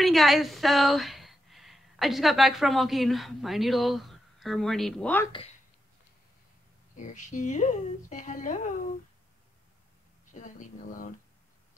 morning guys. So I just got back from walking my noodle her morning walk. Here she is. Say hello. She's like, leave me alone.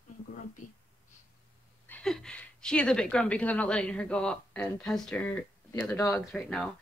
I'm grumpy. she is a bit grumpy because I'm not letting her go out and pester the other dogs right now.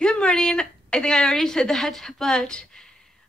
Good morning. I think I already said that, but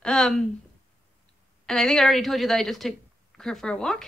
um and I think I already told you that I just took her for a walk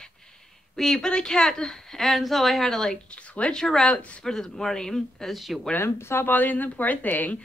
we but a cat and so I had to like switch her routes for the morning because she wouldn't stop bothering the poor thing.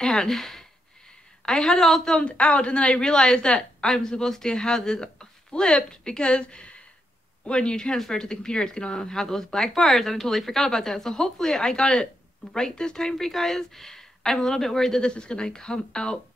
And I had it all filmed out and then I realized that I'm supposed to have this flipped because when you transfer it to the computer it's gonna have those black bars and I totally forgot about that. So hopefully I got it right this time for you guys. I'm a little bit worried that this is gonna come out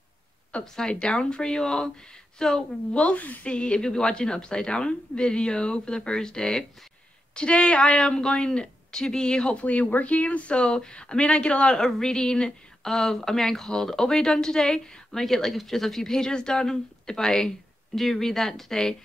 upside down for you all. So we'll see if you'll be watching an upside down video for the first day. Today I am going to be hopefully working, so I may not get a lot of reading of a man called Ove done today. I might get like just a few pages done if I do read that today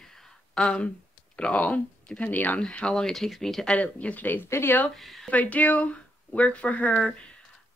um, at all, depending on how long it takes me to edit yesterday's video. If I do work for her,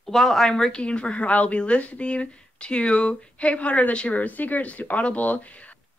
while I'm working for her, I'll be listening to Harry Potter the Chamber of Secrets to Audible.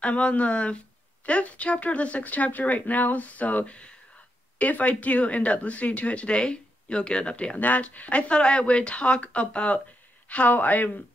I'm on the fifth chapter the sixth chapter right now, so if I do end up listening to it today, you'll get an update on that. I thought I would talk about how I'm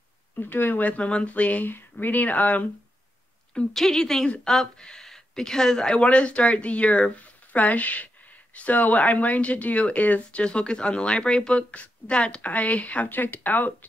doing with my monthly reading. Um, I'm changing things up because I want to start the year fresh. So what I'm going to do is just focus on the library books that I have checked out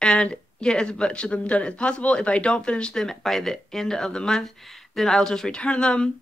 and get as much of them done as possible. If I don't finish them by the end of the month, then I'll just return them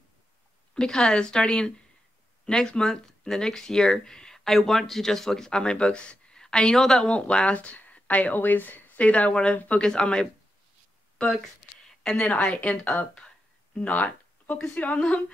because starting next month, the next year, I want to just focus on my books. I know that won't last. I always say that I want to focus on my books and then I end up not focusing on them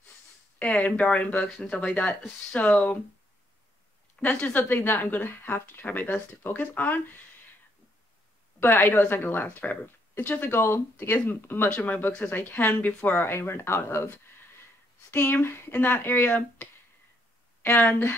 and borrowing books and stuff like that. So that's just something that I'm going to have to try my best to focus on but I know it's not going to last forever. It's just a goal to get as much of my books as I can before I run out of steam in that area. And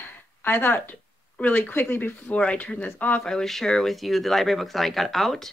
I thought really quickly before I turn this off, I would share with you the library books that I got out.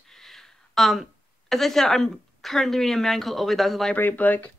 Um, as I said, I'm currently reading a man called Ove, that's a library book.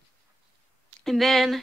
And then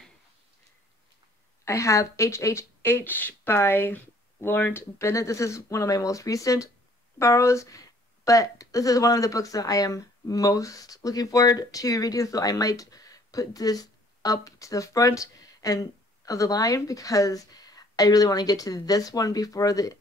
I have HHH by Laurent Bennett. This is one of my most recent borrows. But this is one of the books that I am most looking forward to reading, so I might put this up to the front and of the line because I really want to get to this one before the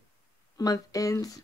month ends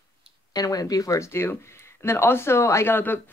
and when before it's due. And then also I got a book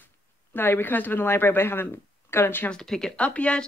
that I requested in the library but I haven't got a chance to pick it up yet.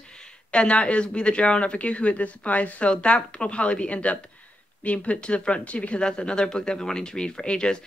And that is We the Drowned. I forget who this by. So that will probably be end up being put to the front too because that's another book that I've been wanting to read for ages.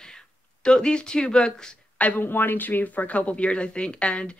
So these two books I've been wanting to read for a couple of years, I think, and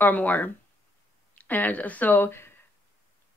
or more. And so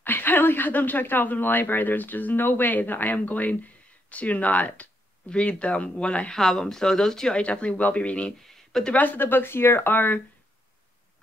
I finally got them checked out from the library. There's just no way that I am going to not read them when I have them. So those two I definitely will be reading. But the rest of the books here are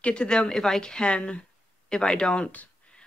get to them if I can. If I don't,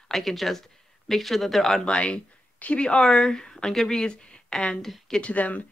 I can just make sure that they're on my TBR on Goodreads and get to them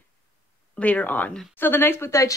later on. So the next book that I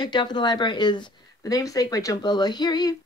checked out for the library is The Namesake by Jhumpa Lahiri,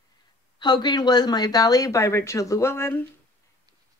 How Green Was My Valley by Richard Llewellyn,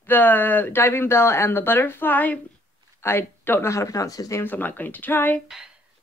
The Diving Bell and the Butterfly. I don't know how to pronounce his name, so I'm not going to try.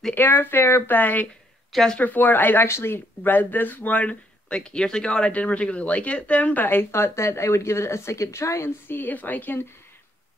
The Eyre Affair by Jasper Fforde. I actually read this one like years ago and I didn't particularly like it then, but I thought that I would give it a second try and see if I can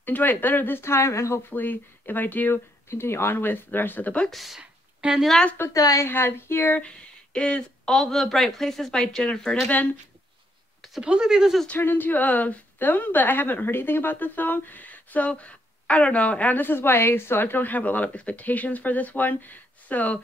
enjoy it better this time and hopefully if I do continue on with the rest of the books. And the last book that I have here is All the Bright Places by Jennifer Niven. Supposedly this is turned into a film, but I haven't heard anything about the film. So I don't know. And this is why so I don't have a lot of expectations for this one. So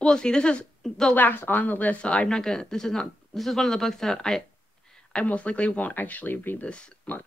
we'll see. This is the last on the list, so I'm not gonna this is not this is one of the books that I I most likely won't actually read this month.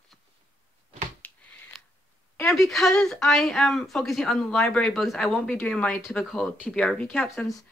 And because I am focusing on the library books, I won't be doing my typical TBR recap since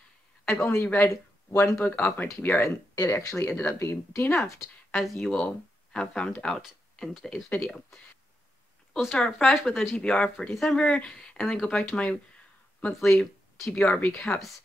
I've only read one book off my TBR and it actually ended up being DNF'd, as you will have found out in today's video. We'll start fresh with a TBR for December and then go back to my monthly TBR recaps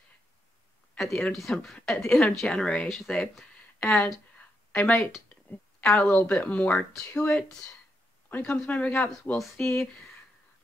at the end of December, at the end of January, I should say. And I might add a little bit more to it when it comes to my recaps. We'll see.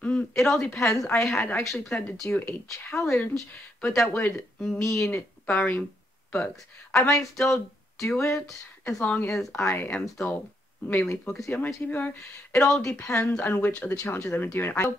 Mm, it all depends. I had actually planned to do a challenge, but that would mean borrowing books. I might still do it as long as I am still mainly focusing on my TBR. It all depends on which of the challenges I'm doing. I,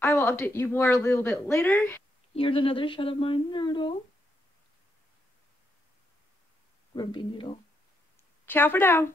I will update you more a little bit later. Here's another shot of my noodle. Grumpy noodle. Ciao for now.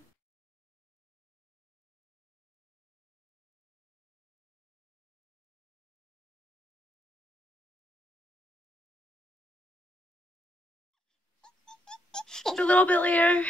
Just a little bit later.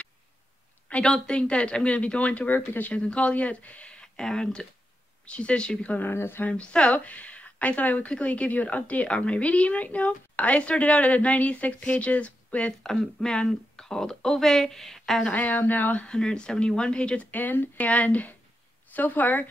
I don't think that I'm going to be going to work because she hasn't called yet. And she said she'd be calling around this time. So I thought I would quickly give you an update on my reading right now. I started out at 96 pages with a man called Ove. And I am now 171 pages in. And so far,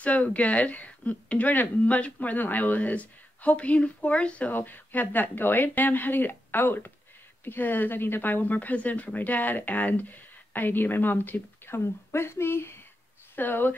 so good. I'm enjoying it much more than I was hoping for. So we have that going. I am heading out because I need to buy one more present for my dad and I need my mom to come with me. So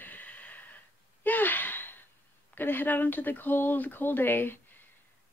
yeah, gonna head out into the cold, cold day.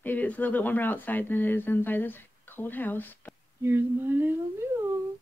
Maybe it's a little bit warmer outside than it is inside this cold house. But here's my little noodle.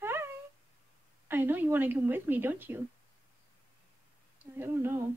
Hi. I know you want to come with me, don't you? I don't know.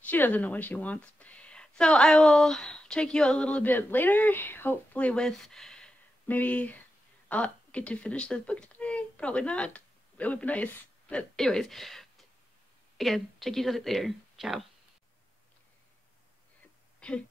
She doesn't know what she wants. So I will check you a little bit later, hopefully with maybe I'll get to finish this book today. Probably not. It would be nice. But anyways, again, check you later. Ciao. hey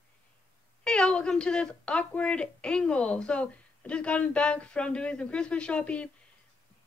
y'all, welcome to this awkward angle. So I just gotten back from doing some Christmas shopping.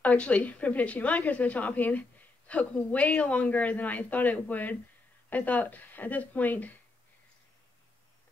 Actually, from finishing my Christmas shopping. Took way longer than I thought it would. I thought at this point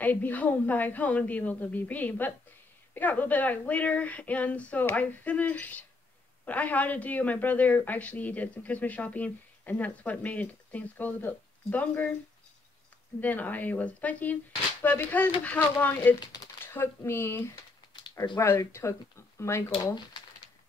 I'd be home back home and be able to be reading, but I got a little bit back later, and so I finished what I had to do. My brother actually did some Christmas shopping, and that's what made things go a little bit longer than I was expecting. But because of how long it took me, or rather took Michael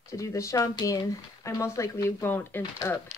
to do the shopping, I most likely won't end up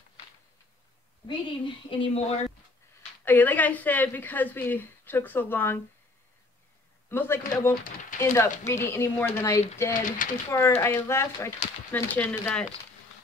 reading anymore. Okay, like I said, because we took so long, most likely I won't end up reading any more than I did. Before I left, I mentioned that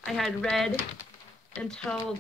I had read until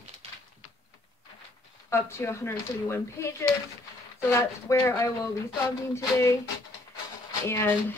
up to 171 pages. So that's where I will be stopping today. And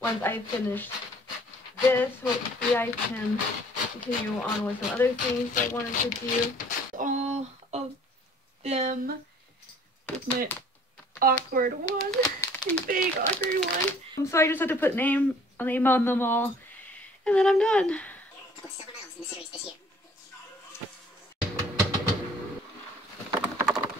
once I finish this, hopefully I can continue on with some other things I wanted to do. All of them with my awkward one a big awkward one. So I just had to put name a name on them all, and then I'm done.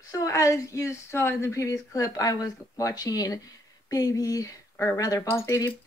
So as you saw in the previous clip, I was watching Baby, or rather Boss Baby,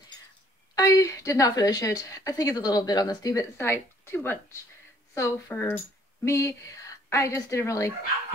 I did not finish it. I think it's a little bit on the stupid side, too much. So for me, I just didn't really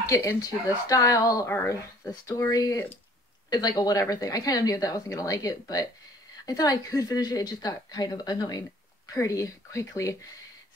get into the style or the story. It's like a whatever thing. I kind of knew that I wasn't going to like it, but I thought I could finish it. It just got kind of annoying pretty quickly.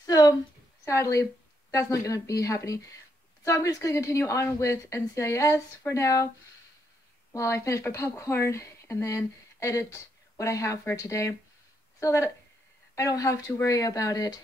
So sadly, that's not going to be happening. So I'm just going to continue on with NCIS for now while I finish my popcorn and then edit what I have for today so that I don't have to worry about it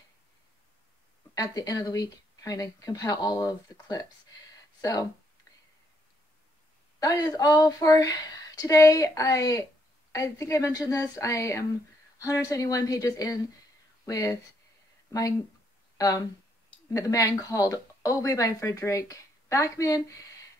at the end of the week trying to compile all of the clips. So that is all for today. I I think I mentioned this. I am 171 pages in with my um the man called Ove by Fredrik Backman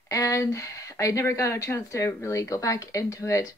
and I never got a chance to really go back into it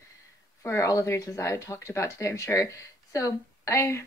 for all of the reasons I talked about today, I'm sure. So I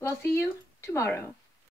will see you tomorrow.